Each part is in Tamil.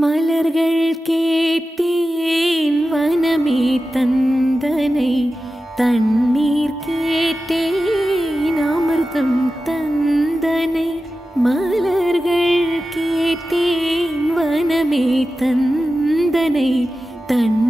மலர்கள் கேட்டேன் வனமே தந்தனை தண்ணீர் கேட்டேன் அமிர்தம் தந்தனை. மலர்கள் கேட்டேன் வனமே தந்தனை தன்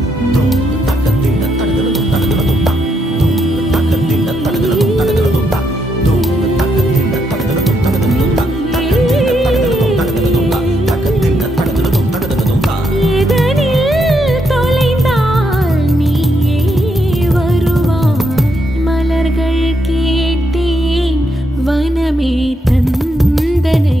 தந்தனை